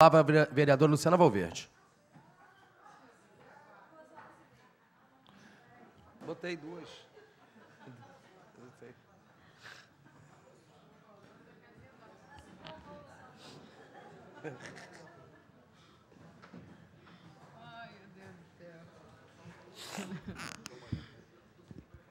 Palavra a vereadora Luciana Valverde. Botei duas.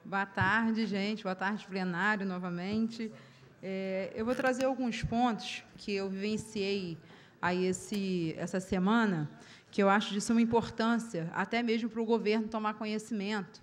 Boa tarde, gente. Boa tarde, plenário, novamente. É, eu vou trazer alguns pontos que eu vivenciei aí esse, essa semana, que eu acho de suma importância, até mesmo para o governo tomar conhecimento.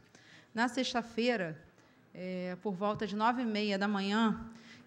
Na sexta-feira, é, por volta de nove e meia da manhã,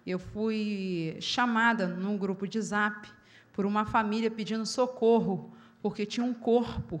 eu fui chamada num grupo de zap por uma família pedindo socorro, porque tinha um corpo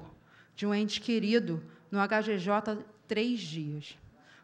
de um ente querido no HGJ três dias.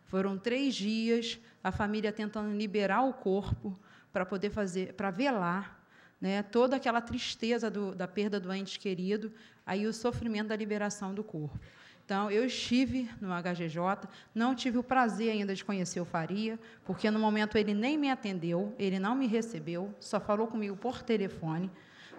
Foram três dias a família tentando liberar o corpo para poder fazer, para velar, né, toda aquela tristeza do, da perda do ente querido, aí o sofrimento da liberação do corpo. Então, eu estive no HGJ, não tive o prazer ainda de conhecer o Faria, porque no momento ele nem me atendeu, ele não me recebeu, só falou comigo por telefone.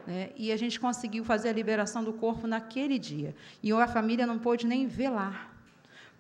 Né, e a gente conseguiu fazer a liberação do corpo naquele dia. E a família não pôde nem velar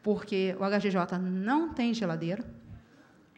porque o HGJ não tem geladeira,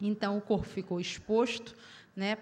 então o corpo ficou exposto, né,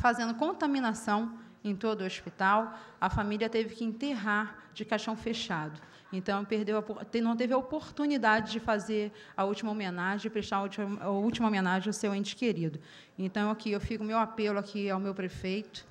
fazendo contaminação em todo o hospital. A família teve que enterrar de caixão fechado. Então, perdeu a, não teve a oportunidade de fazer a última homenagem, prestar a última homenagem ao seu ente querido. Então, aqui eu fico meu apelo aqui ao meu prefeito,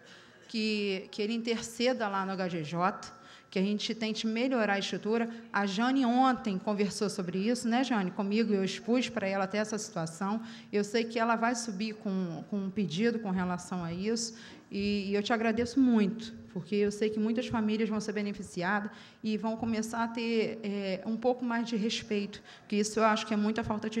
que, que ele interceda lá no HGJ, que a gente tente melhorar a estrutura. A Jane ontem conversou sobre isso, né, Jane? Comigo, eu expus para ela até essa situação. Eu sei que ela vai subir com, com um pedido com relação a isso, e, e eu te agradeço muito, porque eu sei que muitas famílias vão ser beneficiadas e vão começar a ter é, um pouco mais de respeito, que isso eu acho que é muita falta de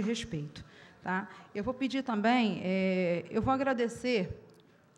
respeito. Tá? Eu vou pedir também, é, eu vou agradecer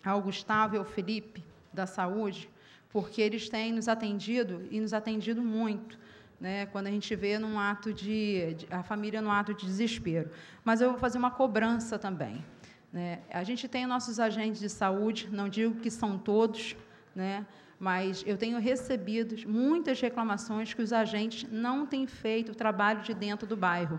ao Gustavo e ao Felipe, da Saúde, porque eles têm nos atendido e nos atendido muito. Né, quando a gente vê num ato de, de, a família num ato de desespero. Mas eu vou fazer uma cobrança também. Né? A gente tem nossos agentes de saúde, não digo que são todos, né, mas eu tenho recebido muitas reclamações que os agentes não têm feito o trabalho de dentro do bairro.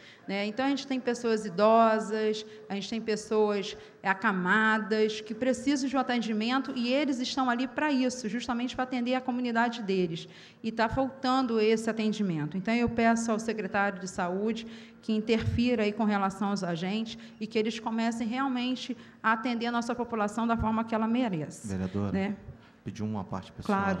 Né? Então, a gente tem pessoas idosas, a gente tem pessoas acamadas, que precisam de um atendimento e eles estão ali para isso, justamente para atender a comunidade deles. E está faltando esse atendimento. Então, eu peço ao secretário de Saúde que interfira aí com relação aos agentes e que eles comecem realmente a atender a nossa população da forma que ela merece. Vereadora, né? pediu uma parte pessoal claro.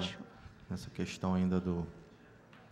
nessa questão ainda do,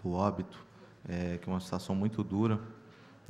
do óbito, é, que é uma situação muito dura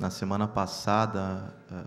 na semana passada, é,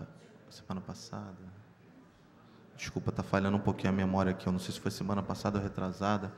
semana passada, desculpa, está falhando um pouquinho a memória aqui, eu não sei se foi semana passada ou retrasada,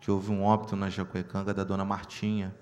que houve um óbito na Jacuecanga da dona Martinha,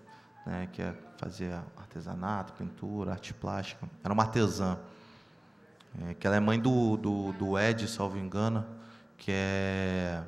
né, que é, fazia artesanato, pintura, arte plástica, era uma artesã, é, que ela é mãe do, do, do Ed, salvo engano, que é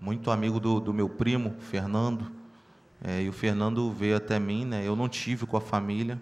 muito amigo do, do meu primo, Fernando, é, e o Fernando veio até mim, né, eu não tive com a família,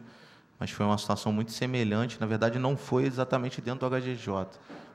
mas foi uma situação muito semelhante. Na verdade, não foi exatamente dentro do HGJ.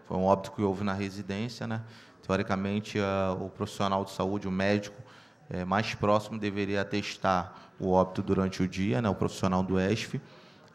Foi um óbito que houve na residência. Né? Teoricamente, a, o profissional de saúde, o médico, é, mais próximo deveria atestar o óbito durante o dia, né? o profissional do ESF.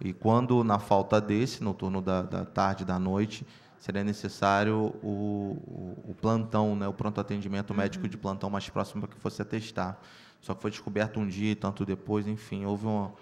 E quando, na falta desse, no turno da, da tarde da noite, seria necessário o, o, o plantão, né? o pronto atendimento uhum. médico de plantão mais próximo para que fosse atestar. Só que foi descoberto um dia e tanto depois, enfim, houve uma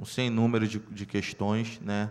um sem número de, de questões, né?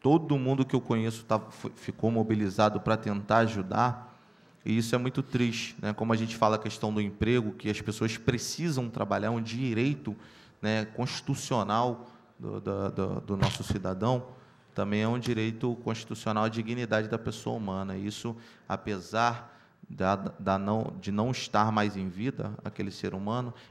Todo mundo que eu conheço tá, ficou mobilizado para tentar ajudar, e isso é muito triste, né? Como a gente fala a questão do emprego, que as pessoas precisam trabalhar, um direito né, constitucional do, do, do, do nosso cidadão, também é um direito constitucional à dignidade da pessoa humana. Isso, apesar da, da não, de não estar mais em vida, aquele ser humano,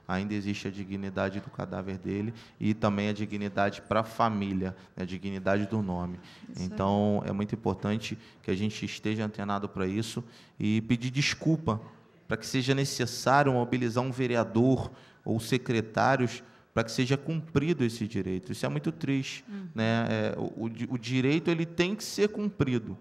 ainda existe a dignidade do cadáver dele e também a dignidade para a família, né, a dignidade do nome. Isso então, é. é muito importante que a gente esteja antenado para isso e pedir desculpa para que seja necessário mobilizar um vereador ou secretários para que seja cumprido esse direito. Isso é muito triste. Uhum. Né? É, o, o direito ele tem que ser cumprido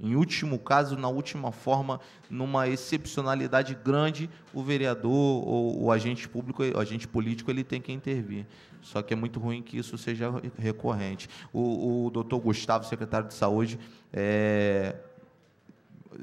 Em último caso, na última forma, numa excepcionalidade grande, o vereador ou o agente público, o agente político, ele tem que intervir. Só que é muito ruim que isso seja recorrente. O, o doutor Gustavo, secretário de Saúde, é,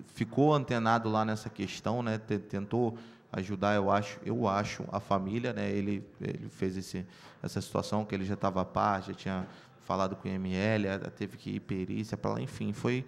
ficou antenado lá nessa questão, né? tentou ajudar, eu acho, eu acho a família, né? Ele, ele fez esse, essa situação que ele já estava a par, já tinha falado com o ML, teve que ir perícia para lá, enfim, foi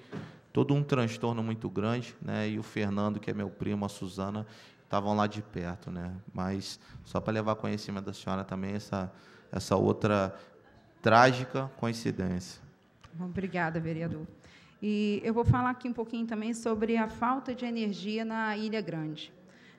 todo um transtorno muito grande, né? E o Fernando, que é meu primo, a Suzana, estavam lá de perto, né? Mas só para levar conhecimento da senhora também essa essa outra trágica coincidência. Obrigada, vereador. E eu vou falar aqui um pouquinho também sobre a falta de energia na Ilha Grande.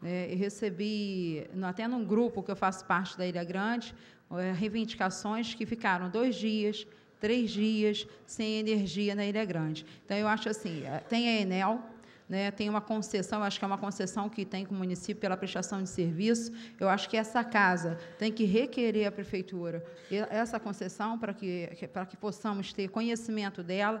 É, eu recebi, até num grupo que eu faço parte da Ilha Grande, é, reivindicações que ficaram dois dias, três dias sem energia na Ilha Grande. Então, eu acho assim, é, tem a Enel, né, tem uma concessão, acho que é uma concessão que tem com o município pela prestação de serviço. Eu acho que essa casa tem que requerer à prefeitura essa concessão para que, para que possamos ter conhecimento dela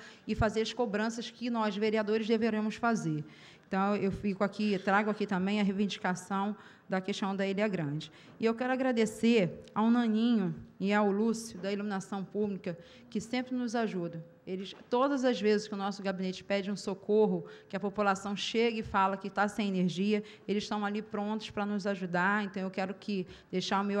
e fazer as cobranças que nós, vereadores, deveremos fazer. Então, eu fico aqui, trago aqui também a reivindicação da questão da Ilha Grande. E eu quero agradecer ao Naninho e ao Lúcio, da Iluminação Pública, que sempre nos ajudam. Eles, todas as vezes que o nosso gabinete pede um socorro, que a população chega e fala que está sem energia, eles estão ali prontos para nos ajudar. Então, eu quero que deixar o meu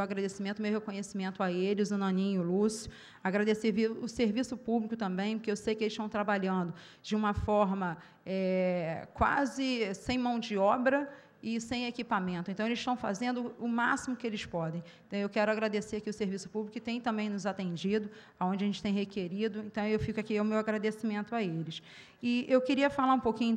agradecimento, meu reconhecimento a eles, o Naninho o Lúcio. Agradecer o serviço público também, porque eu sei que eles estão trabalhando de uma forma é, quase sem mão de obra e sem equipamento. Então, eles estão fazendo o máximo que eles podem. Então, eu quero agradecer aqui o Serviço Público, que tem também nos atendido, aonde a gente tem requerido. Então, eu fico aqui o meu agradecimento a eles. E eu queria falar um pouquinho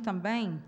também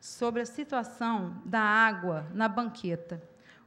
sobre a situação da água na banqueta.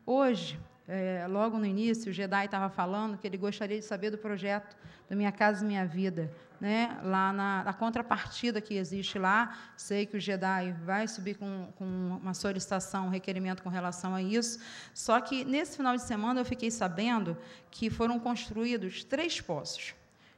Hoje, é, logo no início, o Jedi estava falando que ele gostaria de saber do projeto do Minha Casa Minha Vida, né? lá na, na, contrapartida que existe lá. Sei que o Jedi vai subir com, com uma solicitação, um requerimento com relação a isso. Só que, nesse final de semana, eu fiquei sabendo que foram construídos três poços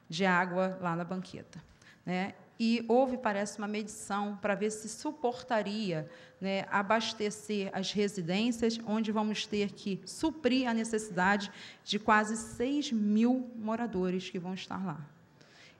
de água lá na banqueta. Né? e houve, parece, uma medição para ver se suportaria né, abastecer as residências, onde vamos ter que suprir a necessidade de quase 6 mil moradores que vão estar lá.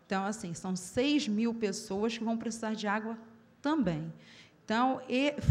Então, assim, são 6 mil pessoas que vão precisar de água também. Então,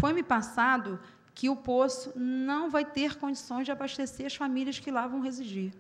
foi-me passado que o poço não vai ter condições de abastecer as famílias que lá vão residir.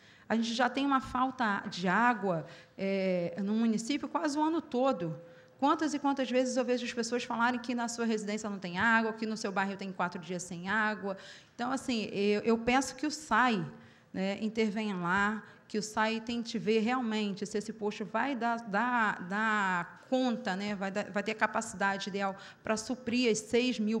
A gente já tem uma falta de água é, no município quase o ano todo. Quantas e quantas vezes eu vejo as pessoas falarem que na sua residência não tem água, que no seu bairro tem quatro dias sem água. Então, assim, eu, eu peço que o SAI né, intervenha lá, que o SAI tente ver realmente se esse posto vai dar, dar, dar conta, né, vai, dar, vai ter a capacidade ideal para suprir as 6 mil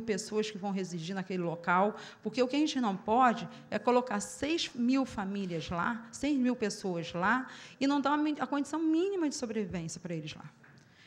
pessoas que vão residir naquele local, porque o que a gente não pode é colocar 6 mil famílias lá, 6 mil pessoas lá, e não dar a condição mínima de sobrevivência para eles lá.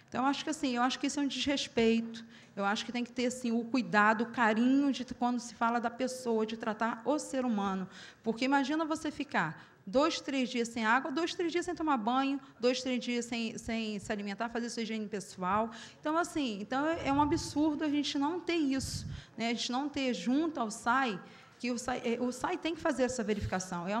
Então, eu acho que assim, eu acho que isso é um desrespeito. Eu acho que tem que ter assim, o cuidado, o carinho de quando se fala da pessoa, de tratar o ser humano. Porque imagina você ficar dois, três dias sem água, dois, três dias sem tomar banho, dois, três dias sem, sem se alimentar, fazer sua higiene pessoal. Então, assim, então é um absurdo a gente não ter isso, né? a gente não ter junto ao SAI que o SAI, é, o SAI tem que fazer essa verificação. É o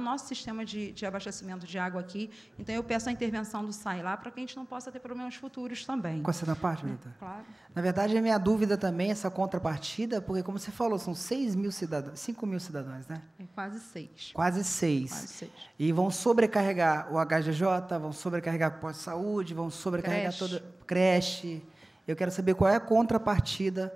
nosso sistema de, de, abastecimento de água aqui. Então, eu peço a intervenção do SAI lá para que a gente não possa ter problemas futuros também. Com essa parte, Rita? É, claro. Na verdade, a minha dúvida também, essa contrapartida, porque, como você falou, são 6 mil cidadãos, 5 mil cidadãos, né? É quase 6. Quase 6. Quase 6. E vão sobrecarregar o HGJ, vão sobrecarregar o pós-saúde, vão sobrecarregar creche. toda creche. Eu quero saber qual é a contrapartida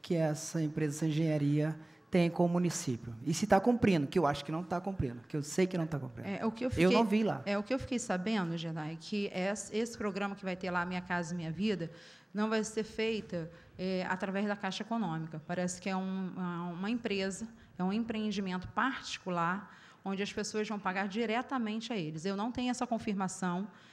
que essa empresa, essa engenharia tem com o município. E se está cumprindo, que eu acho que não está cumprindo, que eu sei que não está cumprindo. É, o que eu, fiquei, eu não vi lá. É o que eu fiquei sabendo, Genai, que esse, programa que vai ter lá, Minha Casa Minha Vida, não vai ser feita é, através da Caixa Econômica. Parece que é um, uma empresa, é um empreendimento particular, onde as pessoas vão pagar diretamente a eles. Eu não tenho essa confirmação,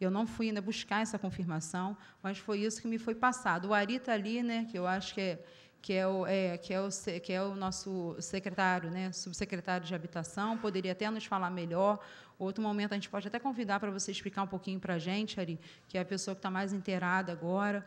eu não fui ainda buscar essa confirmação, mas foi isso que me foi passado. O Ari está ali, né, que eu acho que é que é o, é, que é o, que é o nosso secretário, né, subsecretário de Habitação, poderia até nos falar melhor. Outro momento, a gente pode até convidar para você explicar um pouquinho para a gente, Ari, que é a pessoa que está mais inteirada agora.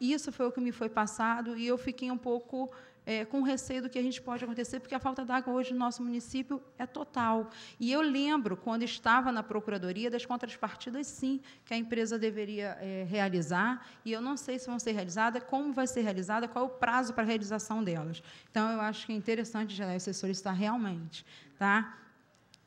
Isso foi o que me foi passado e eu fiquei um pouco é, com receio do que a gente pode acontecer, porque a falta d'água hoje no nosso município é total. E eu lembro, quando estava na Procuradoria, das contrapartidas, sim, que a empresa deveria é, realizar, e eu não sei se vão ser realizadas, como vai ser realizada, qual é o prazo para a realização delas. Então, eu acho que é interessante, já você solicitar realmente. Tá?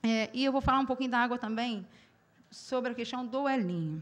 É, e eu vou falar um pouquinho da água também, sobre a questão do Elinho.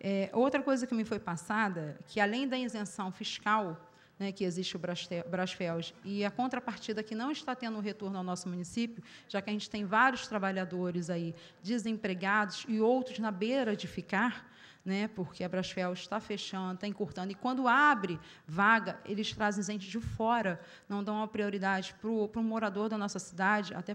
É, outra coisa que me foi passada, que além da isenção fiscal, né, que existe o Brasfels, e a contrapartida que não está tendo retorno ao nosso município, já que a gente tem vários trabalhadores aí desempregados e outros na beira de ficar, né, porque a Brasfel está fechando, está encurtando, e quando abre vaga, eles trazem gente de fora, não dão a prioridade para o morador da nossa cidade, até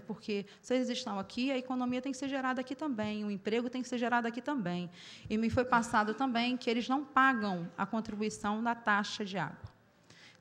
porque, se eles estão aqui, a economia tem que ser gerada aqui também, o emprego tem que ser gerado aqui também. E me foi passado também que eles não pagam a contribuição da taxa de água.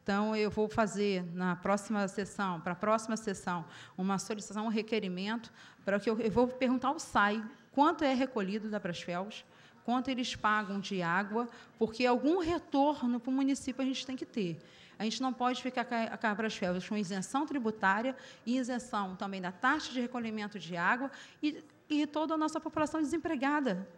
Então, eu vou fazer na próxima sessão, para a próxima sessão, uma solicitação, um requerimento, para que eu, eu vou perguntar ao SAI quanto é recolhido da Brasfels, quanto eles pagam de água, porque algum retorno para o município a gente tem que ter. A gente não pode ficar com a Brasfels com isenção tributária e isenção também da taxa de recolhimento de água e e toda a nossa população desempregada,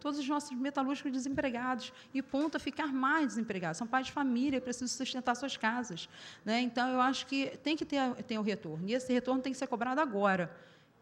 todos os nossos metalúrgicos desempregados, e ponto a ficar mais desempregados. São pais de família, precisam sustentar suas casas. Né? Então, eu acho que tem que ter, o retorno, e esse retorno tem que ser cobrado agora.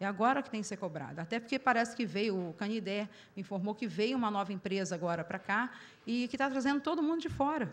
É agora que tem que ser cobrado. Até porque parece que veio, o Canidé informou que veio uma nova empresa agora para cá e que está trazendo todo mundo de fora.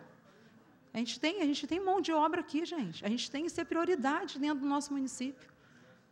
A gente, tem, a gente tem mão de obra aqui, gente. A gente tem que ser prioridade dentro do nosso município.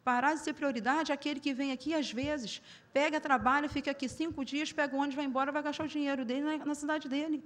Parar de ser prioridade aquele que vem aqui, às vezes, pega, trabalha, fica aqui cinco dias, pega o ônibus, vai embora, vai gastar o dinheiro dele na, na cidade dele.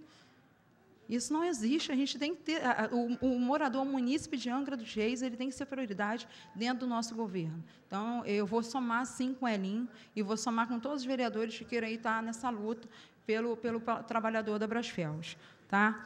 Isso não existe. A gente tem que ter. O, o, morador, munícipe de Angra dos Reis, ele tem que ser prioridade dentro do nosso governo. Então, eu vou somar sim com o Elim e vou somar com todos os vereadores que queiram estar nessa luta pelo, pelo trabalhador da Brasfels. Tá?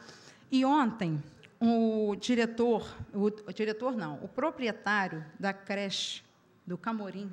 E ontem, o diretor, o, o diretor não, o proprietário da creche do Camorim,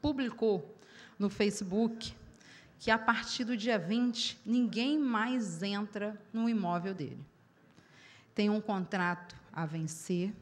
publicou no Facebook que a partir do dia 20 ninguém mais entra no imóvel dele. Tem um contrato a vencer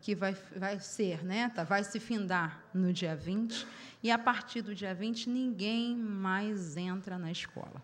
que vai, vai ser, né, tá, vai se findar no dia 20 e a partir do dia 20 ninguém mais entra na escola.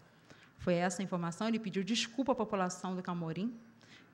Foi essa a informação. Ele pediu desculpa à população do Camorim,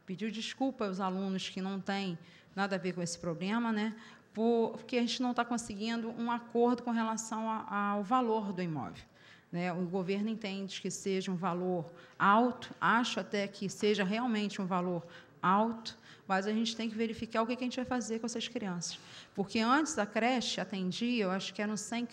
pediu desculpa aos alunos que não têm nada a ver com esse problema, né? Porque a gente não está conseguindo um acordo com relação ao valor do imóvel. Né? O governo entende que seja um valor alto, acho até que seja realmente um valor alto, mas a gente tem que verificar o que a gente vai fazer com essas crianças. Porque antes a creche atendia, eu acho que eram 100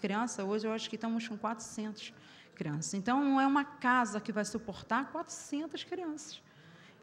crianças, hoje eu acho que estamos com 400 crianças. Então, não é uma casa que vai suportar 400 crianças.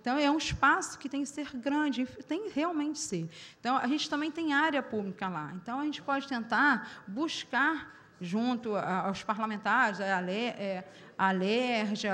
Então, é um espaço que tem que ser grande, tem realmente ser. Então, a gente também tem área pública lá. Então, a gente pode tentar buscar, junto aos parlamentares, a, é, a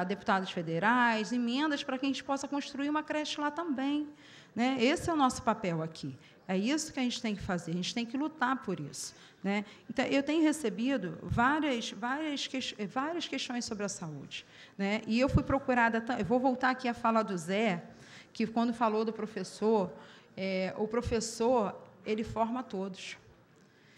a deputados federais, emendas para que a gente possa construir uma creche lá também. Né? Esse é o nosso papel aqui. É isso que a gente tem que fazer, a gente tem que lutar por isso. Né? Então, eu tenho recebido várias, várias, várias questões sobre a saúde. Né? E eu fui procurada, eu vou voltar aqui à fala do Zé, que quando falou do professor, é, o professor, ele forma todos.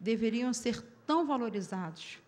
Deveriam ser tão valorizados,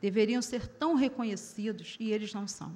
deveriam ser tão reconhecidos, e eles não são.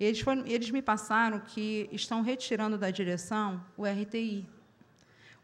Eles, foram, eles me passaram que estão retirando da direção o RTI,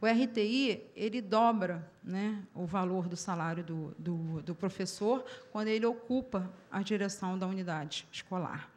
o RTI ele dobra né, o valor do salário do, do, do, professor quando ele ocupa a direção da unidade escolar.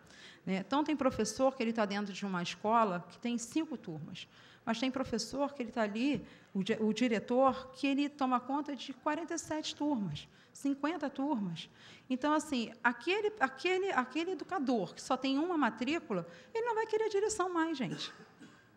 Né? Então, tem professor que ele está dentro de uma escola que tem cinco turmas, mas tem professor que ele está ali, o, o diretor, que ele toma conta de 47 turmas, 50 turmas. Então, assim, aquele, aquele, aquele educador que só tem uma matrícula, ele não vai querer direção mais, gente.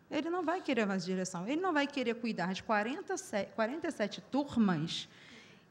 Ele não vai querer mais direção. Ele não vai querer cuidar de 47, 47 turmas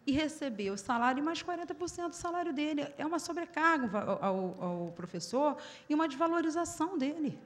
e receber o salário mais 40% do salário dele. É uma sobrecarga ao, ao, professor e uma desvalorização dele.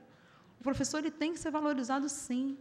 O professor ele tem que ser valorizado, sim.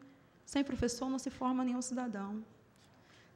Sem professor não se forma nenhum cidadão.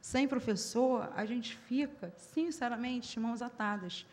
Sem professor, a gente fica, sinceramente, de mãos atadas.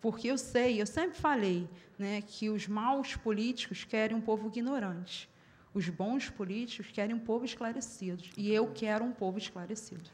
porque eu sei, eu sempre falei, né, que os maus políticos querem um povo ignorante. Os bons políticos querem um povo esclarecido. E eu quero um povo esclarecido.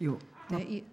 Eu, né? e,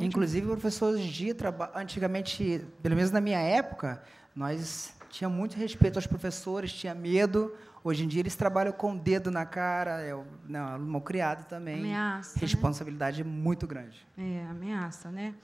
inclusive, o professor Gia, antigamente, pelo menos na minha época, nós tinha muito respeito aos professores, tinha medo. Hoje em dia eles trabalham com o dedo na cara, é, não, mal criado também. Ameaça. Né? Responsabilidade né? muito grande. É, ameaça, né?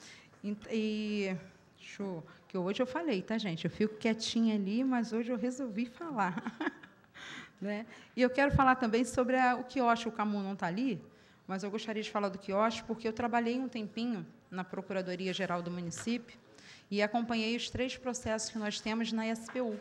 E, e show. Que hoje eu falei, tá, gente? Eu fico quietinha ali, mas hoje eu resolvi falar. né? E eu quero falar também sobre a, o quiosque. O Camu não está ali, mas eu gostaria de falar do quiosque, porque eu trabalhei um tempinho na Procuradoria-Geral do município e acompanhei os três processos que nós temos na SPU.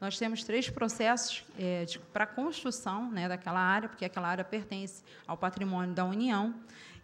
Nós temos três processos é, para construção né, daquela área, porque aquela área pertence ao patrimônio da União.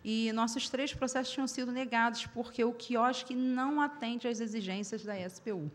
E nossos três processos tinham sido negados porque o quiosque não atende às exigências da SPU.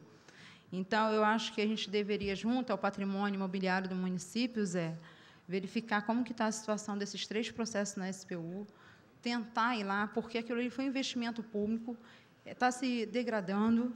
Então, eu acho que a gente deveria, junto ao patrimônio imobiliário do município, Zé, verificar como que está a situação desses três processos na SPU, tentar ir lá, porque aquilo ali foi um investimento público, está se degradando,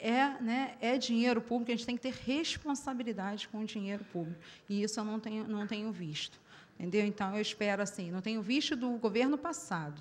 é, né, é dinheiro público, a gente tem que ter responsabilidade com o dinheiro público. E isso eu não tenho, não tenho visto. Entendeu? Então, eu espero assim, não tenho visto do governo passado,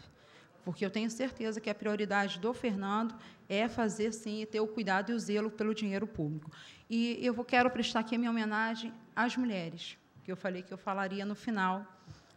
porque eu tenho certeza que a prioridade do Fernando é fazer, sim, e ter o cuidado e o zelo pelo dinheiro público. E eu quero prestar aqui a minha homenagem às mulheres, que eu falei que eu falaria no final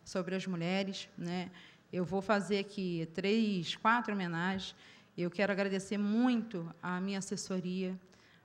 sobre as mulheres. Né? Eu vou fazer aqui três, quatro homenagens. Eu quero agradecer muito à minha assessoria,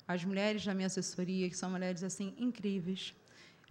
às mulheres da minha assessoria, que são mulheres assim incríveis.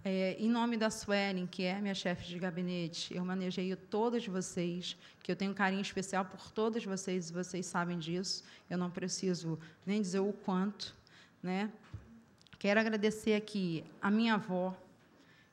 É, em nome da Suelen, que é minha chefe de gabinete, eu manejeio todas vocês, que eu tenho um carinho especial por todas vocês, e vocês sabem disso. Eu não preciso nem dizer o quanto. Né? Quero agradecer aqui a minha avó,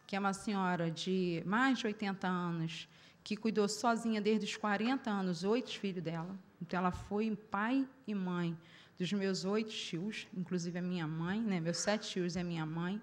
que é uma senhora de mais de 80 anos, que cuidou sozinha desde os 40 anos, oito filhos dela. Então, ela foi pai e mãe dos meus oito tios, inclusive a minha mãe, né? meus sete tios e a minha mãe.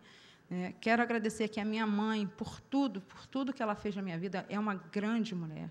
É, quero agradecer aqui a minha mãe por tudo, por tudo que ela fez na minha vida. É uma grande mulher.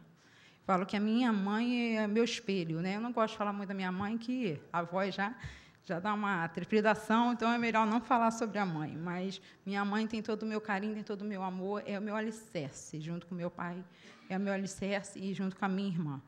Falo que a minha mãe é meu espelho. Né? Eu não gosto de falar muito da minha mãe, que a voz já já dá uma trepidação, então é melhor não falar sobre a mãe. Mas minha mãe tem todo o meu carinho, tem todo o meu amor, é o meu alicerce, junto com meu pai, é o meu alicerce e junto com a minha irmã.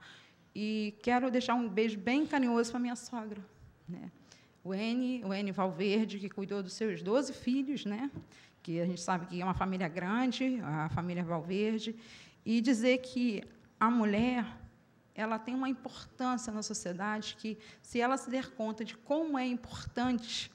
E quero deixar um beijo bem carinhoso para minha sogra, né? O N, o N Valverde, que cuidou dos seus 12 filhos, né? Que a gente sabe que é uma família grande, a família Valverde, e dizer que a mulher ela tem uma importância na sociedade que, se ela se der conta de como é importante,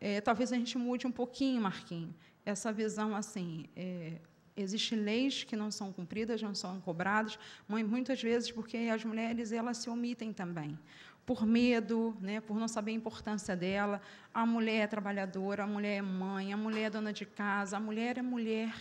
é, talvez a gente mude um pouquinho, Marquinhos, essa visão assim. É, Existem leis que não são cumpridas, não são cobradas, muitas vezes porque as mulheres elas se omitem também, por medo, né, por não saber a importância dela. A mulher é trabalhadora, a mulher é mãe, a mulher é dona de casa, a mulher é mulher.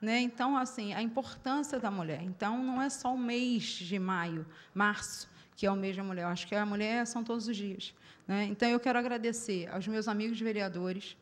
Né? Então, assim, a importância da mulher. Então, não é só o mês de maio, março, que é o mês da mulher. Eu acho que a mulher são todos os dias. Né? Então, eu quero agradecer aos meus amigos vereadores,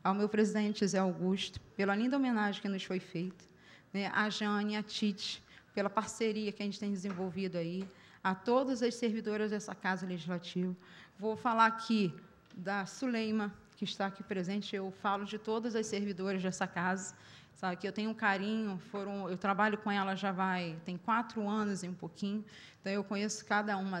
ao meu presidente Zé Augusto, pela linda homenagem que nos foi feita, né, a Jane, a Tite, pela parceria que a gente tem desenvolvido aí, a todas as servidoras dessa Casa Legislativa. Vou falar aqui da Suleima, que está aqui presente, eu falo de todas as servidoras dessa casa, sabe que eu tenho um carinho, foram, eu trabalho com ela já vai, tem quatro anos e um pouquinho, então eu conheço cada uma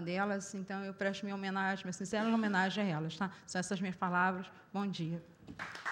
delas, então eu presto minha homenagem, minha sincera homenagem a elas, tá? São essas minhas palavras. Bom dia.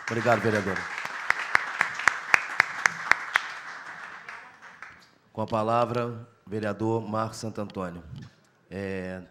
Obrigado, vereadora. Com a palavra, vereador Marcos Santo Antônio. É,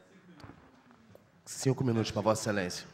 cinco minutos para Vossa Excelência.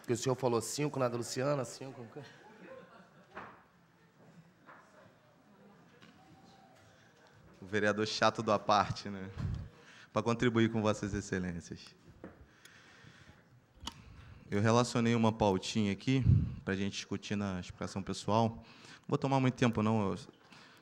Porque o senhor falou cinco na da Luciana, cinco. O vereador chato do aparte, né? Para contribuir com Vossas Excelências. Eu relacionei uma pautinha aqui para a gente discutir na explicação pessoal. Não vou tomar muito tempo, não. Eu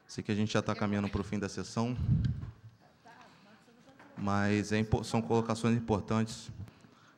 sei que a gente já está caminhando para o fim da sessão. Mas é, são colocações importantes.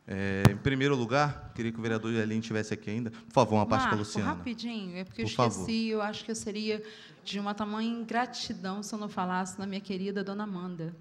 É, em primeiro lugar, queria que o vereador Elinho estivesse aqui ainda. Por favor, uma parte para a Luciana. rapidinho, é porque Por eu esqueci, favor. eu acho que eu seria de uma tamanha ingratidão se eu não falasse da minha querida dona Amanda.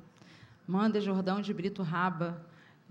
Amanda Jordão de Brito Raba,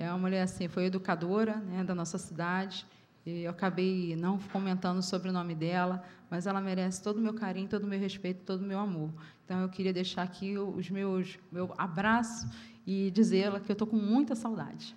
É uma mulher assim, foi educadora né, da nossa cidade. E eu acabei não comentando sobre o nome dela, mas ela merece todo o meu carinho, todo o meu respeito, todo o meu amor. Então eu queria deixar aqui os meus meu abraço e dizê-la que eu estou com muita saudade.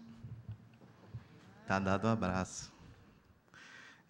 Tá dado um abraço.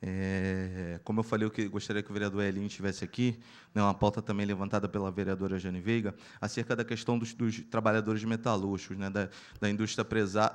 É, como eu falei, eu que gostaria que o vereador Elinho estivesse aqui, né, uma pauta também levantada pela vereadora Jane Veiga, acerca da questão dos, dos trabalhadores metalúrgicos, né, da, da, indústria presa,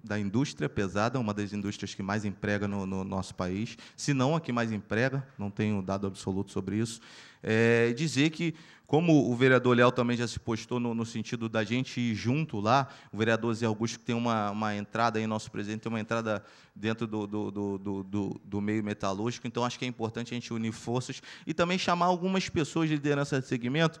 da indústria pesada, uma das indústrias que mais emprega no, no, nosso país, se não a que mais emprega, não tenho dado absoluto sobre isso, é, dizer que como o vereador Léo também já se postou no, no, sentido da gente ir junto lá, o vereador Zé Augusto tem uma, uma entrada aí, nosso presidente tem uma entrada dentro do, do, do, do, do meio metalúrgico, então acho que é importante a gente unir forças e também chamar algumas pessoas de liderança de segmento.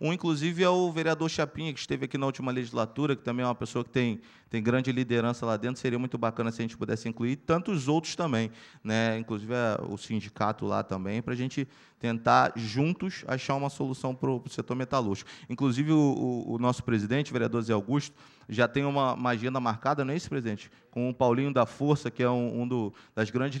Um, inclusive, é o vereador Chapinha, que esteve aqui na última legislatura, que também é uma pessoa que tem, tem grande liderança lá dentro. Seria muito bacana se a gente pudesse incluir tantos outros também, né? inclusive é, o sindicato lá também, para a gente tentar juntos achar uma solução para o setor metalúrgico. Inclusive, o, o, o, nosso presidente, o vereador Zé Augusto, já tem uma, uma, agenda marcada, não é isso, presidente? Com o Paulinho da Força, que é um, um do, das grandes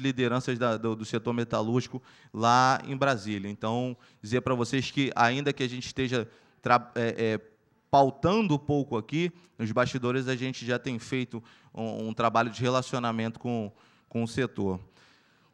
lideranças da, do, do, setor metalúrgico lá em Brasília. Então, dizer para vocês que, ainda que a gente esteja é, é, pautando um pouco aqui, nos bastidores a gente já tem feito um, um trabalho de relacionamento com, com o setor.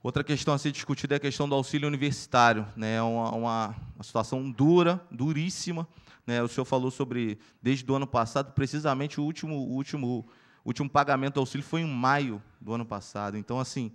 Outra questão a ser discutida é a questão do auxílio universitário. Né? É uma, uma, uma situação dura, duríssima. Né? O senhor falou sobre, desde o ano passado, precisamente o último, último, último pagamento do auxílio foi em maio do ano passado. Então, assim,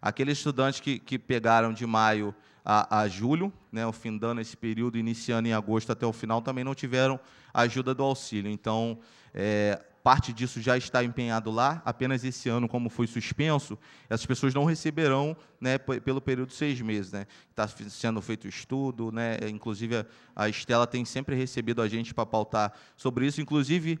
aqueles estudantes que, que pegaram de maio a, a julho, né, o fim dando esse período, iniciando em agosto até o final, também não tiveram ajuda do auxílio. Então, é, parte disso já está empenhado lá, apenas esse ano, como foi suspenso, essas pessoas não receberão né, pelo período de seis meses. Né? Está sendo feito estudo, né? inclusive a Estela tem sempre recebido a gente para pautar sobre isso. Inclusive,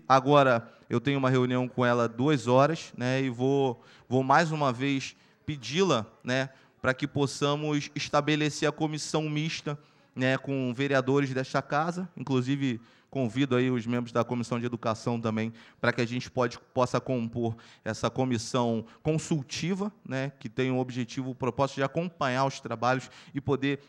agora eu tenho uma reunião com ela duas horas né, e vou, vou mais uma vez pedi-la né, para que possamos estabelecer a comissão mista né, com vereadores desta casa, inclusive Convido aí os membros da Comissão de Educação também para que a gente pode, possa compor essa comissão consultiva, né, que tem o objetivo, o propósito de acompanhar os trabalhos e poder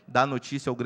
dar notícia ao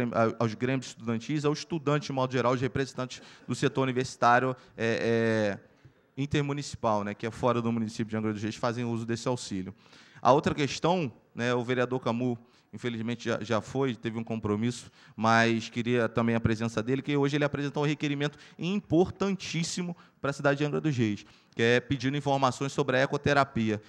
aos grêmios estudantis, aos estudantes, de modo geral, os representantes do setor universitário é, é, intermunicipal, né, que é fora do município de Angra dos Reis, fazem uso desse auxílio. A outra questão, né, o vereador Camus infelizmente já, já foi, teve um compromisso, mas queria também a presença dele, que hoje ele apresentou um requerimento importantíssimo para a cidade de Angra dos Reis, que é pedindo informações sobre a ecoterapia.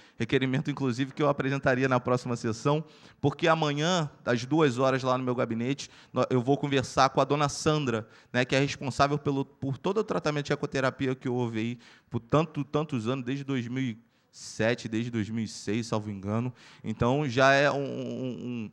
Requerimento, inclusive, que eu apresentaria na próxima sessão, porque amanhã, às duas horas, lá no meu gabinete, eu vou conversar com a dona Sandra, né, que é responsável pelo, por todo o tratamento de ecoterapia que houve aí por tanto, tantos anos, desde 2000 2007, desde 2006, salvo engano. Então já é um, um,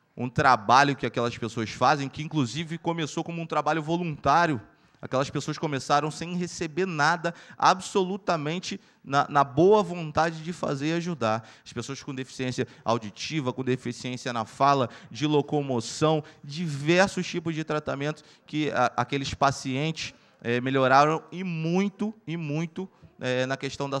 um, trabalho que aquelas pessoas fazem, que inclusive começou como um trabalho voluntário. Aquelas pessoas começaram sem receber nada, absolutamente na, na, boa vontade de fazer e ajudar. As pessoas com deficiência auditiva, com deficiência na fala, de locomoção, diversos tipos de tratamento que a, aqueles pacientes é, melhoraram e muito, e muito é, na questão da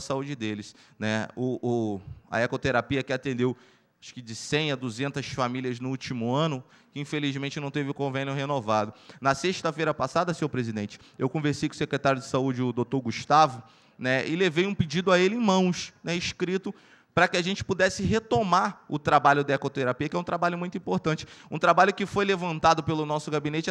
saúde deles. Né? O, o, a ecoterapia que atendeu acho que de 100 a 200 famílias no último ano, que infelizmente não teve o convênio renovado. Na sexta-feira passada, senhor presidente, eu conversei com o secretário de saúde, o doutor Gustavo, né, e levei um pedido a ele em mãos, né, escrito, para que a gente pudesse retomar o trabalho da ecoterapia, que é um trabalho muito importante. Um trabalho que foi levantado pelo nosso gabinete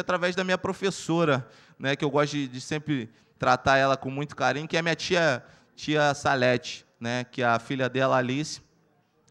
através da minha professora, né, que eu gosto de, de sempre tratar ela com muito carinho, que é minha tia, tia Salete, né, que é a filha dela, Alice,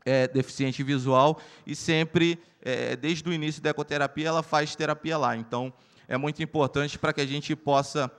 é deficiente visual e sempre, é, desde o início da ecoterapia, ela faz terapia lá. Então, é muito importante para que a gente possa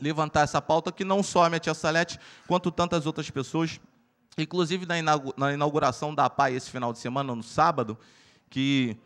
levantar essa pauta que não só a minha tia Salete, quanto tantas outras pessoas, inclusive na inauguração da PAI esse final de semana, no sábado, que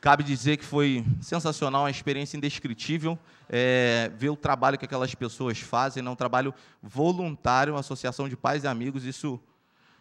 Cabe dizer que foi sensacional, uma experiência indescritível é, ver o trabalho que aquelas pessoas fazem, né, um trabalho voluntário, uma associação de pais e amigos. Isso,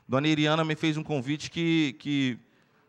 Dona Iriana me fez um convite que, que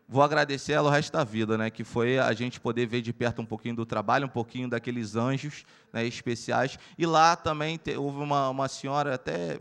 vou agradecer ela o resto da vida, né, que foi a gente poder ver de perto um pouquinho do trabalho, um pouquinho daqueles anjos né, especiais. E lá também te, houve uma, uma senhora até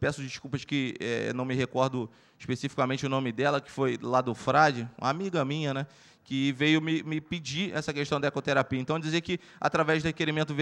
peço desculpas que é, não me recordo especificamente o nome dela, que foi lá do Frade, uma amiga minha, né? Que veio me, me, pedir essa questão da ecoterapia. Então, dizer que, através do requerimento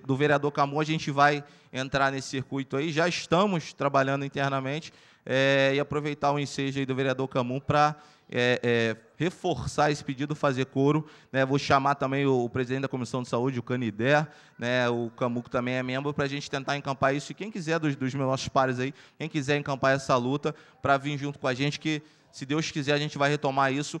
do vereador Camu, a gente vai entrar nesse circuito aí. Já estamos trabalhando internamente é, e aproveitar o ensejo do vereador Camu para é, é, reforçar esse pedido, fazer coro. Né? Vou chamar também o, o, presidente da Comissão de Saúde, o Canider, né? o Camu, que também é membro, para a gente tentar encampar isso. E quem quiser, dos, dos meus nossos pares aí, quem quiser encampar essa luta, para vir junto com a gente, que se Deus quiser, a gente vai retomar isso.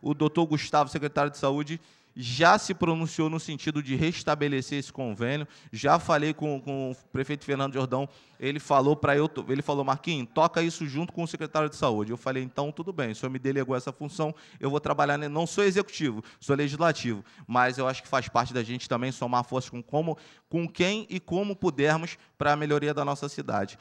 O doutor Gustavo, secretário de Saúde, já se pronunciou no sentido de restabelecer esse convênio. Já falei com, com o prefeito Fernando Jordão, ele falou para eu, ele falou, Marquinhos, toca isso junto com o secretário de saúde. Eu falei, então tudo bem, o senhor me delegou essa função, eu vou trabalhar, não sou executivo, sou legislativo, mas eu acho que faz parte da gente também somar forças com como, com quem e como pudermos para a melhoria da nossa cidade.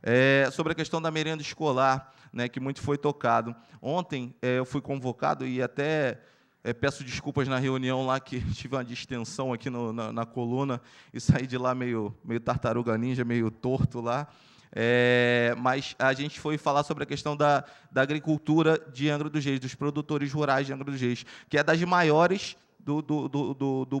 É, sobre a questão da merenda escolar, né, que muito foi tocado. Ontem é, eu fui convocado e até é, peço desculpas na reunião lá que tive uma distensão aqui no, na, na, coluna e saí de lá meio, meio tartaruga ninja, meio torto lá. É, mas a gente foi falar sobre a questão da, da agricultura de Angra dos Reis, dos produtores rurais de Angra dos Reis, que é das maiores do, do, do, do,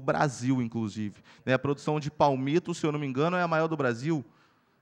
Brasil, inclusive. Né, a produção de palmito, se eu não me engano, é a maior do Brasil.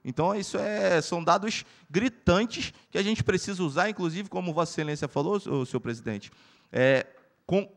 Então, isso é, são dados gritantes que a gente precisa usar, inclusive, como Vossa Excelência falou, senhor presidente, é,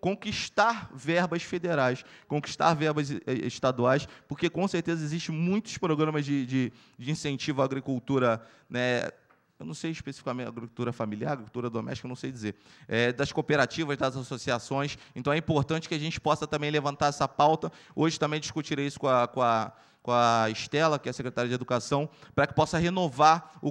conquistar verbas federais, conquistar verbas eh, estaduais, porque com certeza existem muitos programas de, de, de incentivo à agricultura, né, eu não sei especificamente agricultura familiar, agricultura doméstica, eu não sei dizer, é, das cooperativas, das associações. Então é importante que a gente possa também levantar essa pauta. Hoje também discutirei isso com a, com a com a Estela, que é a secretária de Educação, para que possa renovar o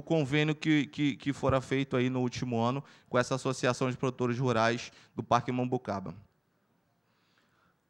convênio que, que, que fora feito aí no último ano com essa Associação de Produtores Rurais do Parque Mambucaba.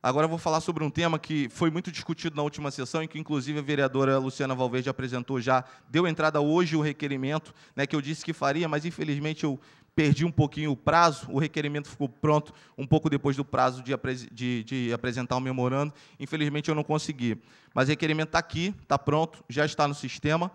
Agora eu vou falar sobre um tema que foi muito discutido na última sessão e que, inclusive, a vereadora Luciana Valverde apresentou já, deu entrada hoje o requerimento, né, que eu disse que faria, mas, infelizmente, eu perdi um pouquinho o prazo, o requerimento ficou pronto um pouco depois do prazo de, de, de apresentar o memorando. Infelizmente, eu não consegui. Mas o requerimento está aqui, está pronto, já está no sistema.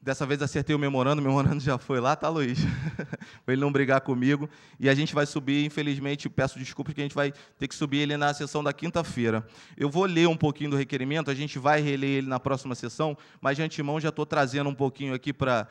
Dessa vez acertei o memorando, o memorando já foi lá, tá, Luiz? para ele não brigar comigo. E a gente vai subir, infelizmente, peço desculpas, que a gente vai ter que subir ele na sessão da quinta-feira. Eu vou ler um pouquinho do requerimento, a gente vai reler ele na próxima sessão, mas de antemão já estou trazendo um pouquinho aqui para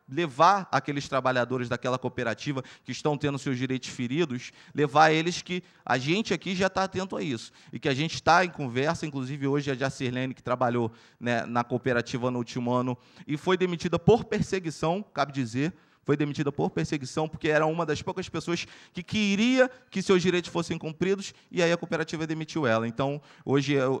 levar aqueles trabalhadores daquela cooperativa que estão tendo seus direitos feridos, levar eles que a gente aqui já está atento a isso. E que a gente está em conversa, inclusive hoje a Jacirlene, que trabalhou né, na cooperativa no último ano e foi demitida por perseguição, cabe dizer, foi demitida por perseguição, porque era uma das poucas pessoas que queria que seus direitos fossem cumpridos, e aí a cooperativa demitiu ela. Então, hoje eu,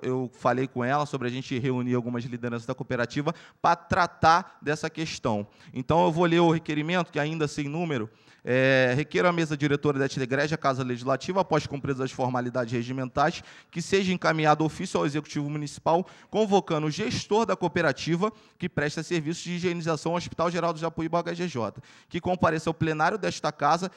eu falei com ela sobre a gente reunir algumas lideranças da cooperativa para tratar dessa questão. Então, eu vou ler o requerimento, que ainda sem número, é, requer a mesa diretora desta igreja, Casa Legislativa, após cumpridas as formalidades regimentais, que seja encaminhado ofício ao Executivo Municipal, convocando o gestor da cooperativa que presta serviços de higienização ao Hospital Geral do Japuíba HGJ, que compareça ao plenário desta casa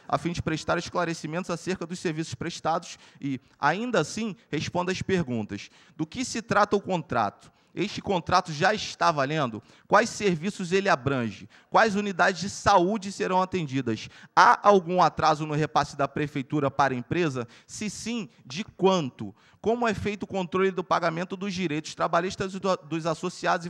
a fim de prestar esclarecimentos acerca dos serviços prestados e, ainda assim, responda às perguntas. Do que se trata o contrato? Este contrato já está valendo? Quais serviços ele abrange? Quais unidades de saúde serão atendidas? Há algum atraso no repasse da prefeitura para a empresa? Se sim, de quanto? Como é feito o controle do pagamento dos direitos trabalhistas dos associados e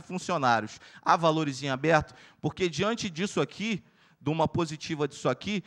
funcionários? Há valores em aberto? Porque diante disso aqui, de uma positiva disso aqui,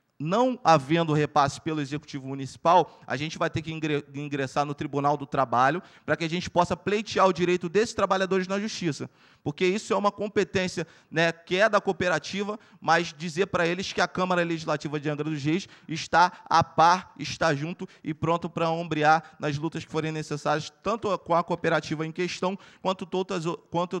não havendo repasse pelo Executivo Municipal, a gente vai ter que ingressar no Tribunal do Trabalho para que a gente possa pleitear o direito desses trabalhadores na Justiça. Porque isso é uma competência né, que é da cooperativa, mas dizer para eles que a Câmara Legislativa de Angra dos Reis está a par, está junto e pronto para ombrear nas lutas que forem necessárias, tanto com a cooperativa em questão, quanto, todas, quanto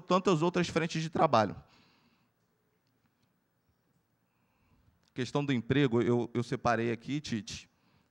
tantas outras frentes de trabalho. Questão do emprego, eu, eu separei aqui, Tite.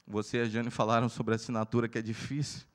Você e a Jane falaram sobre a assinatura, que é difícil.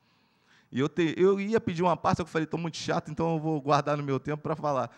E eu, te, eu ia pedir uma parte, eu falei, estou muito chato, então eu vou guardar no meu tempo para falar.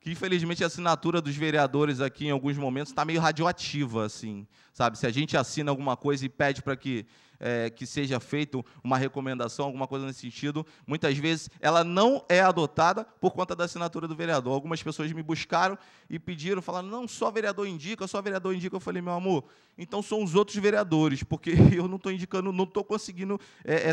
Que, infelizmente, a assinatura dos vereadores aqui, em alguns momentos, está meio radioativa, assim, sabe? Se a gente assina alguma coisa e pede para que é, que seja feito uma recomendação, alguma coisa nesse sentido, muitas vezes ela não é adotada por conta da assinatura do vereador. Algumas pessoas me buscaram e pediram, falaram, não, só vereador indica, só vereador indica. Eu falei, meu amor, então são os outros vereadores, porque eu não estou indicando, não estou conseguindo é, é,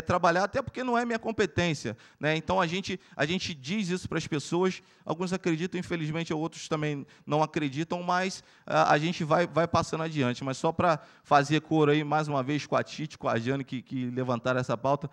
trabalhar, até porque não é minha competência. Né? Então a gente, a gente diz isso para as pessoas, alguns acreditam, infelizmente, outros também não acreditam, mas a, a gente vai, vai passando adiante. Mas só para fazer coro aí, mais uma vez, com a Tite, com a Jane, que, que levantaram essa pauta,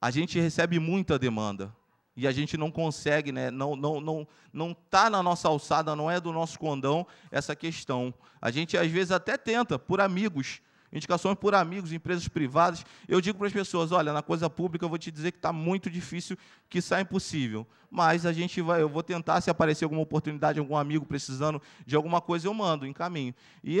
a gente recebe muita demanda e a gente não consegue, né? não não não não está na nossa alçada, não é do nosso condão essa questão. A gente às vezes até tenta por amigos, indicações por amigos, empresas privadas. Eu digo para as pessoas, olha, na coisa pública eu vou te dizer que está muito difícil, que sai impossível. Mas a gente vai, eu vou tentar, se aparecer alguma oportunidade, algum amigo precisando de alguma coisa, eu mando, em caminho. E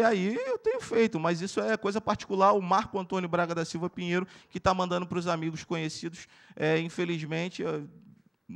aí eu tenho feito, mas isso é coisa particular. O Marco Antônio Braga da Silva Pinheiro, que está mandando para os amigos conhecidos, é, infelizmente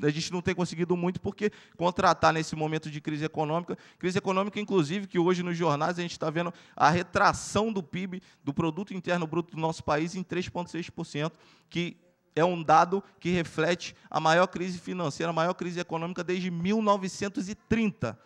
a gente não tem conseguido muito porque contratar nesse momento de crise econômica, crise econômica inclusive que hoje nos jornais a gente está vendo a retração do PIB, do produto interno bruto do nosso país em 3,6%, que é um dado que reflete a maior crise financeira, a maior crise econômica desde 1930,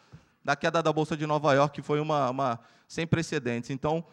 da queda da bolsa de Nova York, que foi uma, uma sem precedentes. Então,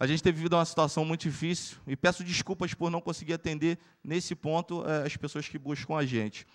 a gente tem vivido uma situação muito difícil e peço desculpas por não conseguir atender nesse ponto eh, as pessoas que buscam a gente.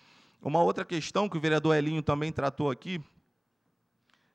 Uma outra questão que o vereador Elinho também tratou aqui,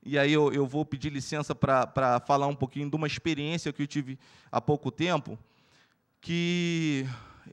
e aí eu, eu vou pedir licença para falar um pouquinho de uma experiência que eu tive há pouco tempo, que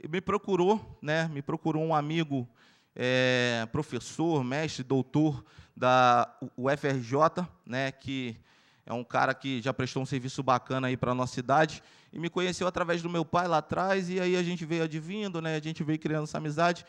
me procurou, né, me procurou um amigo, é, professor, mestre, doutor da UFRJ, né, que é um cara que já prestou um serviço bacana aí para a nossa cidade, e me conheceu através do meu pai lá atrás, e aí a gente veio advindo, né, a gente veio criando essa amizade,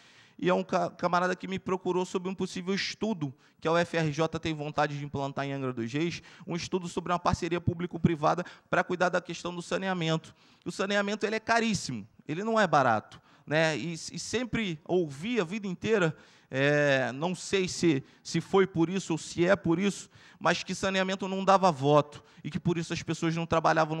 e é um camarada que me procurou sobre um possível estudo que a UFRJ tem vontade de implantar em Angra dos Reis, um estudo sobre uma parceria público-privada para cuidar da questão do saneamento. O saneamento ele é caríssimo, ele não é barato. Né? E, e sempre ouvi a vida inteira, é, não sei se, se foi por isso ou se é por isso, mas que saneamento não dava voto e que por isso as pessoas não trabalhavam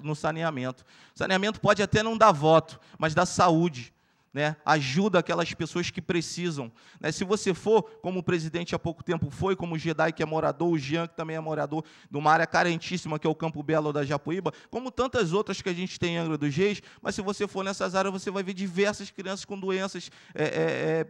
no saneamento. Saneamento pode até não dar voto, mas dá saúde né, ajuda aquelas pessoas que precisam. Né? Se você for, como o presidente há pouco tempo foi, como o Jedi, que é morador, o Jean, que também é morador de uma área carentíssima, que é o Campo Belo da Japuíba, como tantas outras que a gente tem em Angra dos Reis, mas se você for nessas áreas, você vai ver diversas crianças com doenças é, é, é,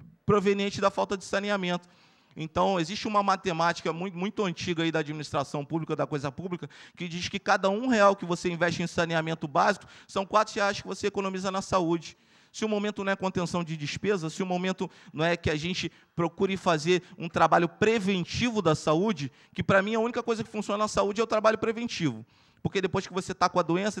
provenientes da falta de saneamento. Então, existe uma matemática muito, muito antiga aí da administração pública, da coisa pública, que diz que cada um real que você investe em saneamento básico são quatro reais que você economiza na saúde se o momento não é contenção de despesa, se o momento não é que a gente procure fazer um trabalho preventivo da saúde, que para mim a única coisa que funciona na saúde é o trabalho preventivo. Porque depois que você está com a doença,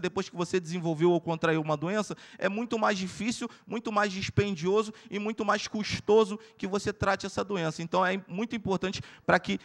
depois que você desenvolveu ou contraiu uma doença, é muito mais difícil, muito mais dispendioso e muito mais custoso que você trate essa doença. Então é muito importante para que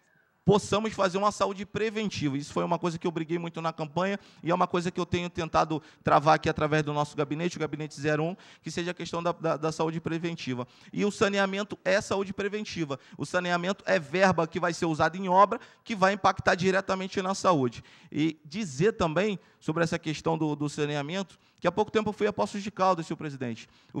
possamos fazer uma saúde preventiva. Isso foi uma coisa que eu briguei muito na campanha e é uma coisa que eu tenho tentado travar aqui através do nosso gabinete, o gabinete 01, que seja a questão da, da, da saúde preventiva. E o saneamento é saúde preventiva. O saneamento é verba que vai ser usada em obra, que vai impactar diretamente na saúde. E dizer também sobre essa questão do, do saneamento, que há pouco tempo eu fui a Poços de Caldas, senhor presidente, o,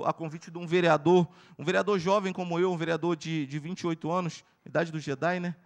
o, a convite de um vereador, um vereador jovem como eu, um vereador de, de 28 anos, idade do Jedi, né?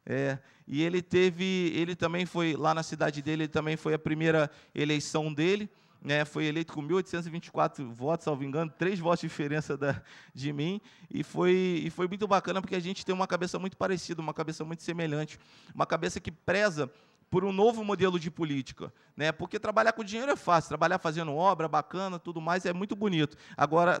É, e ele teve, ele também foi lá na cidade dele, ele também foi a primeira eleição dele, né, foi eleito com 1.824 votos, salvo engano, três votos de diferença da, de mim, e foi, e foi muito bacana porque a gente tem uma cabeça muito parecida, uma cabeça muito semelhante, uma cabeça que preza por um novo modelo de política, né? Porque trabalhar com dinheiro é fácil, trabalhar fazendo obra bacana, tudo mais é muito bonito. Agora,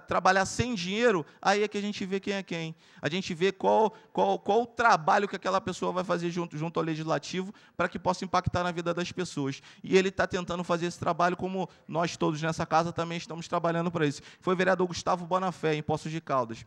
trabalhar sem dinheiro, aí é que a gente vê quem é quem. A gente vê qual qual, qual o trabalho que aquela pessoa vai fazer junto, junto ao legislativo para que possa impactar na vida das pessoas. E ele está tentando fazer esse trabalho como nós todos nessa casa também estamos trabalhando para isso. Foi o vereador Gustavo Bonafé em Poços de Caldas.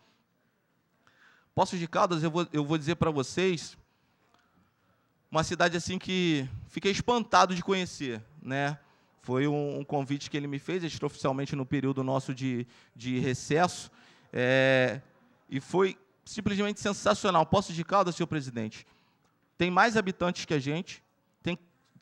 Poços de Caldas, eu vou, eu vou dizer para vocês uma cidade assim que fiquei espantado de conhecer, né? Foi um, um convite que ele me fez, extraoficialmente no período nosso de, de recesso, é, e foi simplesmente sensacional. Posso de Caldas, senhor presidente, tem mais habitantes que a gente,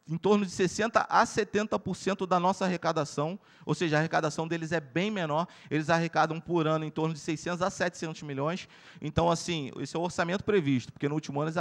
em torno de 60% a 70% da nossa arrecadação, ou seja, a arrecadação deles é bem menor, eles arrecadam por ano em torno de 600 a 700 milhões, então, assim, esse é o orçamento previsto, porque no último ano eles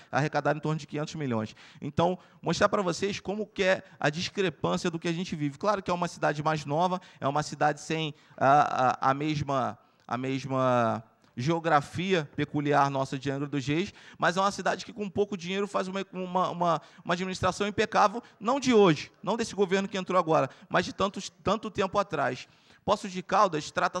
arrecadaram, em torno de 500 milhões. Então, mostrar para vocês como que é a discrepância do que a gente vive. Claro que é uma cidade mais nova, é uma cidade sem a, a, a mesma... A mesma geografia peculiar nossa de Angra dos Reis, mas é uma cidade que com pouco dinheiro faz uma, uma, uma, uma administração impecável, não de hoje, não desse governo que entrou agora, mas de tantos, tanto tempo atrás. Poços de Caldas trata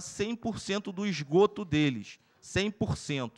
100% do esgoto deles, 100%.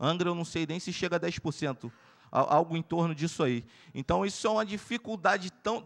Angra eu não sei nem se chega a 10%, algo em torno disso aí. Então, isso é uma dificuldade tão,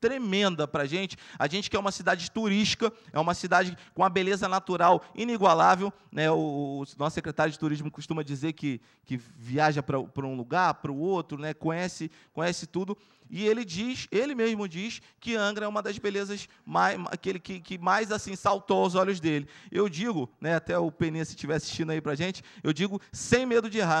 tremenda para a gente. A gente que é uma cidade turística, é uma cidade com uma beleza natural inigualável. Né? O, o nosso secretário de turismo costuma dizer que, que viaja para um lugar, para o outro, né? conhece, conhece tudo. E ele diz, ele mesmo diz, que Angra é uma das belezas mais, aquele que, que mais assim saltou aos olhos dele. Eu digo, né, até o Peninha se estiver assistindo aí para gente, eu digo sem medo de errar,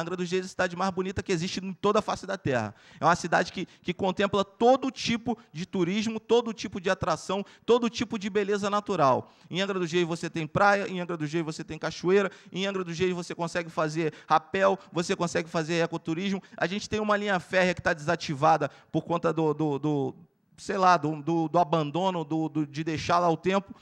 Angra dos Reis é a cidade mais bonita que existe em toda a face da terra. É uma cidade que, que contempla todo tipo de turismo, todo tipo de atração, todo tipo de beleza natural. Em Angra dos Reis você tem praia, em Angra dos Reis você tem cachoeira, em Angra dos Reis você consegue fazer rapel, você consegue fazer ecoturismo. A gente tem uma linha férrea que está desativada por conta conta do, do, do sei lá, do, do, do abandono, do, do, de deixar lá o tempo,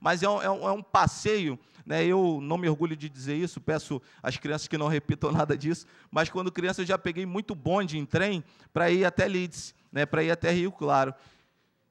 mas é um, é um, é um passeio. Né? Eu não me orgulho de dizer isso, peço às crianças que não repitam nada disso, mas quando criança eu já peguei muito bonde em trem para ir até Leeds, né? para ir até Rio Claro.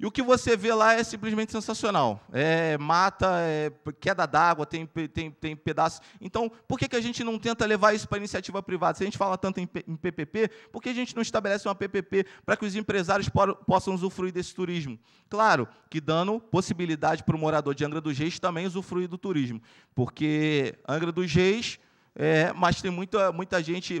E o que você vê lá é simplesmente sensacional. É mata, é queda d'água, tem, tem, tem pedaços. Então, por que, que a gente não tenta levar isso para iniciativa privada? Se a gente fala tanto em, em PPP, por que a gente não estabelece uma PPP para que os empresários possam usufruir desse turismo? Claro, que dando possibilidade para o morador de Angra dos Reis também usufruir do turismo. Porque Angra dos Reis, é, mas tem muita, muita gente,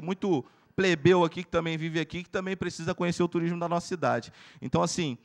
muito plebeu aqui que também vive aqui, que também precisa conhecer o turismo da nossa cidade. Então, assim,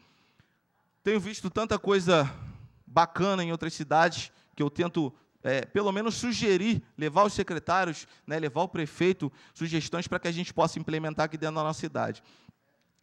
tenho visto tanta coisa bacana em outras cidades que eu tento, é, pelo menos, sugerir, levar os secretários, né, levar o prefeito sugestões para que a gente possa implementar aqui dentro da nossa cidade.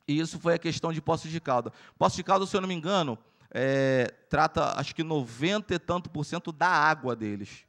E isso foi a questão de Poços de Calda. Poços de Calda, se eu não me engano, é, trata acho que 90 e tanto por cento da água deles.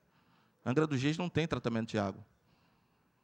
Angra dos Reis não tem tratamento de água.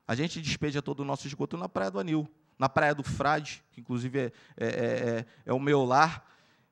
A gente despeja todo o nosso esgoto na Praia do Anil, na Praia do Frade, que inclusive é, é, é, é o meu lar.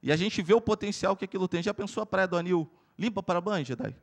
E a gente vê o potencial que aquilo tem. Já pensou a Praia do Anil limpa para banho, Jedi?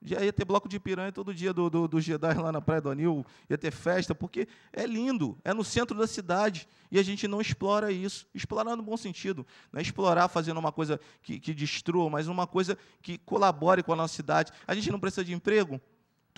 Já ia ter bloco de piranha todo dia do, do, do Jedi lá na Praia do Anil, ia ter festa, porque é lindo, é no centro da cidade, e a gente não explora isso. Explorar no bom sentido, não é explorar fazendo uma coisa que, que destrua, mas uma coisa que colabore com a nossa cidade. A gente não precisa de emprego?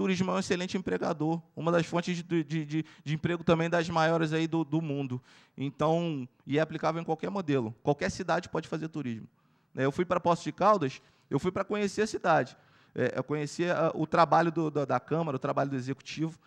Turismo é um excelente empregador, uma das fontes de, de, de, de emprego também das maiores aí do, do, mundo. Então, e é aplicável em qualquer modelo. Qualquer cidade pode fazer turismo. Né, eu fui para Poços de Caldas, eu fui para conhecer a cidade. É, eu conheci o trabalho do, da, da Câmara, o trabalho do Executivo.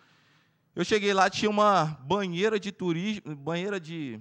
Eu cheguei lá, tinha uma banheira de turismo, banheira de...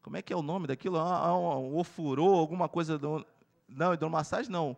Como é que é o nome daquilo? Ah, um, um ofurô, alguma coisa... Do, não, hidromassagem não.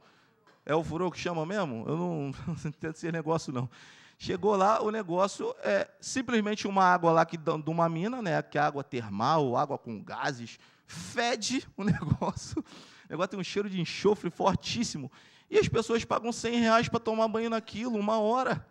É o furor que chama mesmo? Eu não, não entendo esse negócio, não. Chegou lá, o negócio é simplesmente uma água lá que, de uma mina, né, que é água termal, água com gases, fede o negócio. O negócio tem um cheiro de enxofre fortíssimo. E as pessoas pagam 100 reais para tomar banho naquilo, uma hora.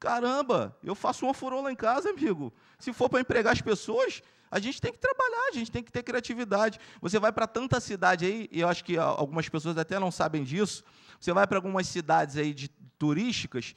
Caramba, eu faço um furor lá em casa, amigo. Se for para empregar as pessoas, a gente tem que trabalhar, a gente tem que ter criatividade. Você vai para tanta cidade aí, e eu acho que algumas pessoas até não sabem disso. Você vai para algumas cidades aí de, turísticas,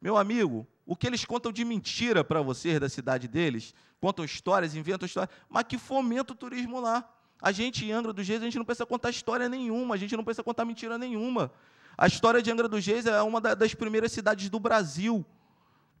meu amigo, o que eles contam de mentira para você da cidade deles, contam histórias, inventam histórias, mas que fomenta o turismo lá. A gente em Angra dos Reis, a gente não precisa contar história nenhuma, a gente não precisa contar mentira nenhuma. A história de Angra dos Reis é uma das primeiras cidades do Brasil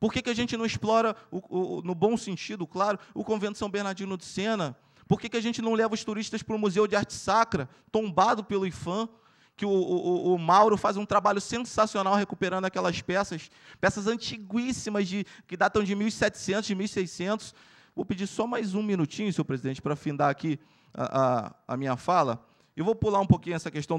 por que, que a gente não explora, o, o, no bom sentido, claro, o convento São Bernardino de Sena? Por que, que a gente não leva os turistas para o Museu de Arte Sacra, tombado pelo IFAM? Que o, o, o, Mauro faz um trabalho sensacional recuperando aquelas peças, peças antiguíssimas, de, que datam de 1700, de 1600. Vou pedir só mais um minutinho, senhor presidente, para findar aqui a, a, a, minha fala. Eu vou pular um pouquinho essa questão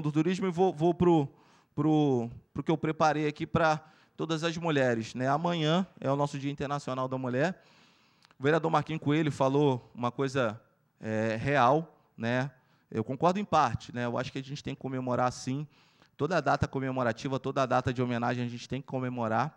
do turismo e vou, vou para o que eu preparei aqui para todas as mulheres. Né? Amanhã é o nosso Dia Internacional da Mulher. O vereador Marquinhos Coelho falou uma coisa é, real, né? Eu concordo em parte, né? Eu acho que a gente tem que comemorar sim. Toda data comemorativa, toda data de homenagem a gente tem que comemorar.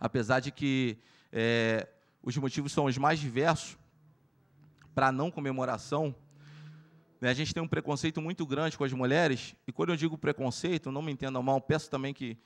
Apesar de que é, os motivos são os mais diversos para a não comemoração, né? a gente tem um preconceito muito grande com as mulheres, e quando eu digo preconceito, não me entendam mal, peço também que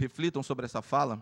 reflitam sobre essa fala,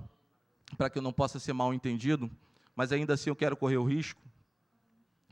para que eu não possa ser mal entendido, mas ainda assim eu quero correr o risco,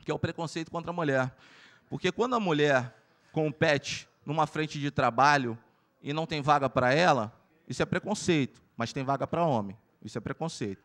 que é o preconceito contra a mulher. Porque quando a mulher compete numa frente de trabalho e não tem vaga para ela, isso é preconceito, mas tem vaga para homem. Isso é preconceito.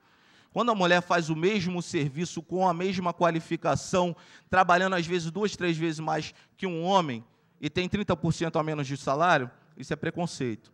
Quando a mulher faz o mesmo serviço com a mesma qualificação, trabalhando às vezes duas, três vezes mais que um homem e tem 30% a menos de salário, isso é preconceito.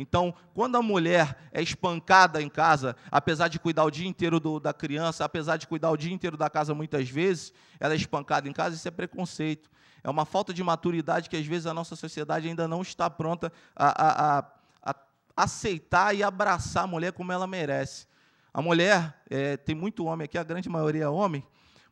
Então, quando a mulher é espancada em casa, apesar de cuidar o dia inteiro do, da criança, apesar de cuidar o dia inteiro da casa muitas vezes, ela é espancada em casa, isso é preconceito. É uma falta de maturidade que às vezes a nossa sociedade ainda não está pronta a, a, a, a aceitar e abraçar a mulher como ela merece. A mulher, é, tem muito homem aqui, a grande maioria é homem,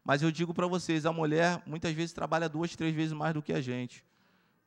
mas eu digo para vocês, a mulher muitas vezes trabalha duas, três vezes mais do que a gente,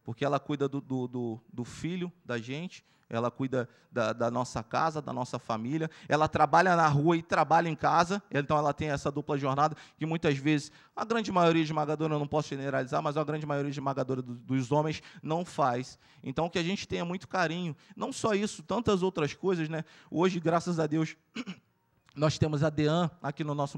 porque ela cuida do, do, do, do filho da gente, ela cuida da, da, nossa casa, da nossa família, ela trabalha na rua e trabalha em casa, então ela tem essa dupla jornada que muitas vezes, a grande maioria esmagadora, eu não posso generalizar, mas a grande maioria esmagadora do, dos homens não faz. Então que a gente tenha muito carinho, não só isso, tantas outras coisas, né? Hoje, graças a Deus, nós temos a DEAN aqui no nosso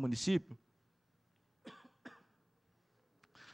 município.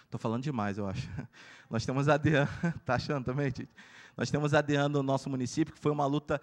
Estou falando demais, eu acho. Nós temos a DEAN, tá achando também, Tite? Nós temos a DEAN no nosso município, que foi uma luta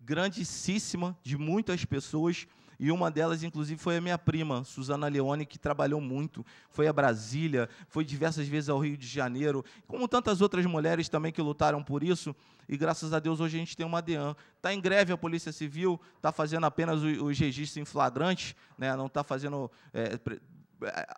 grandíssima de muitas pessoas, e uma delas, inclusive, foi a minha prima, Suzana Leone, que trabalhou muito, foi a Brasília, foi diversas vezes ao Rio de Janeiro, como tantas outras mulheres também que lutaram por isso, e graças a Deus hoje a gente tem uma DEAN. Está em greve a Polícia Civil, está fazendo apenas os registros em flagrante, né, não está fazendo é,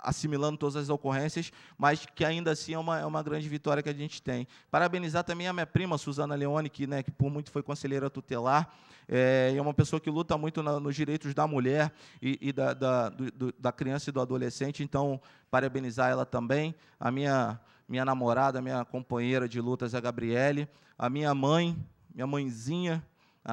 assimilando todas as ocorrências, mas que ainda assim é uma, é uma grande vitória que a gente tem. Parabenizar também a minha prima, Suzana Leone, que, né, que por muito foi conselheira tutelar, é, é uma pessoa que luta muito na, nos direitos da mulher e, e da, da, do, da criança e do adolescente, então, parabenizar ela também. A minha, minha namorada, minha companheira de lutas, a Gabriele, a minha mãe, minha mãezinha, a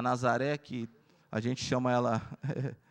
Nazaré, que a gente chama ela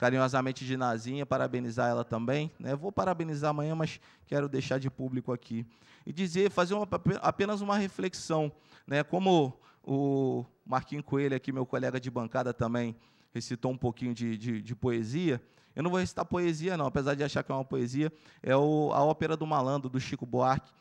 carinhosamente de Nazinha, parabenizar ela também. Né? Vou parabenizar amanhã, mas quero deixar de público aqui. E dizer, fazer uma, apenas uma reflexão. Né? Como o Marquinho Coelho, aqui, meu colega de bancada, também recitou um pouquinho de, de, de poesia. Eu não vou recitar poesia, não, apesar de achar que é uma poesia. É o, a ópera do malandro, do Chico Buarque,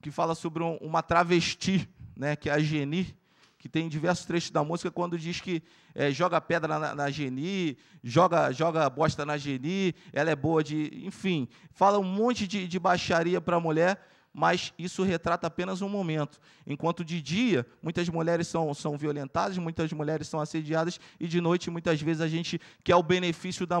que fala sobre um, uma travesti, né, que é a Geni, que tem diversos trechos da música, quando diz que é, joga pedra na, na Geni, joga, joga bosta na Geni, ela é boa de. Enfim, fala um monte de, de baixaria para a mulher, mas isso retrata apenas um momento. Enquanto de dia, muitas mulheres são, são violentadas, muitas mulheres são assediadas, e de noite, muitas vezes, a gente quer o benefício da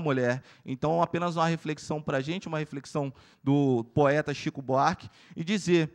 mulher. Então, apenas uma reflexão para a gente, uma reflexão do poeta Chico Buarque, e dizer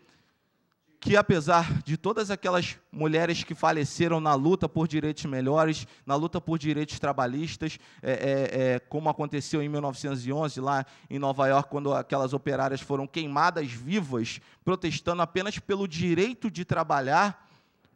que apesar de todas aquelas mulheres que faleceram na luta por direitos melhores, na luta por direitos trabalhistas, é, é, é, como aconteceu em 1911 lá em Nova York, quando aquelas operárias foram queimadas vivas, protestando apenas pelo direito de trabalhar,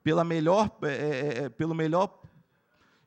pela melhor, é, é, é, pelo melhor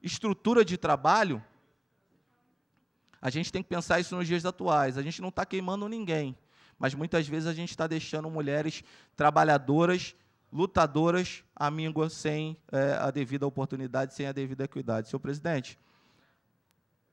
estrutura de trabalho, a gente tem que pensar isso nos dias atuais. A gente não está queimando ninguém mas muitas vezes a gente está deixando mulheres trabalhadoras, lutadoras, à míngua, sem é, a devida oportunidade, sem a devida equidade. Senhor presidente,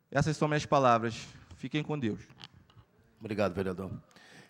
essas são minhas palavras. Fiquem com Deus. Obrigado, vereador.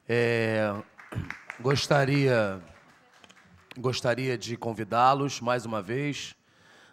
É, gostaria, gostaria de convidá-los mais uma vez,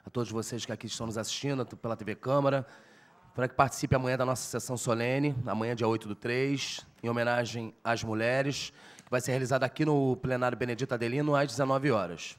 a todos vocês que aqui estão nos assistindo pela TV Câmara, para que participe amanhã da nossa sessão solene, amanhã, dia 8 do 3, em homenagem às mulheres, que vai ser realizada aqui no plenário Benedito Adelino, às 19 horas.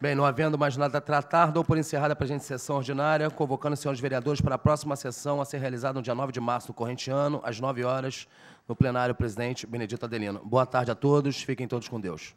Bem, não havendo mais nada a tratar, dou por encerrada a presente sessão ordinária, convocando os senhores vereadores para a próxima sessão a ser realizada no dia 9 de março do corrente ano, às 9 horas, no plenário presidente Benedito Adelino. Boa tarde a todos, fiquem todos com Deus.